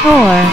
core.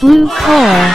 Blue core.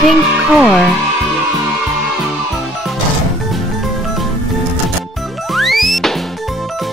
Pink core.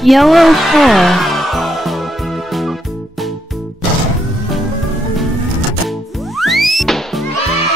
Yellow core.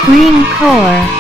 Green core.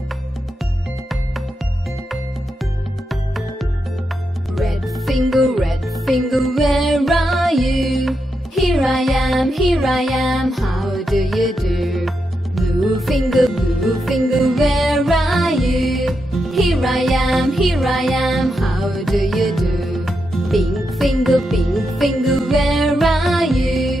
Finger, red finger, where are you? Here I am, here I am, how do you do? Blue finger, blue finger, where are you? Here I am, here I am, how do you do? Pink finger, pink finger, where are you?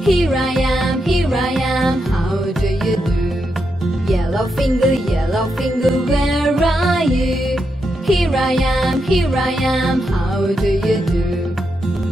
Here I am, here I am, how do you do? Yellow finger, yellow finger, where are you? Here I am, here I am, how do you do?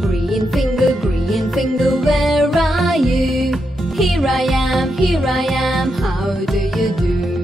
Green finger, green finger, where are you? Here I am, here I am, how do you do?